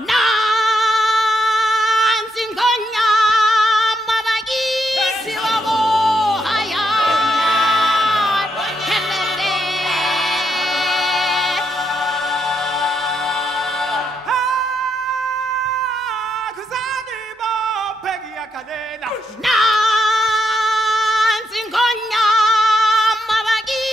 No!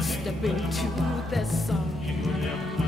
Step into the sun.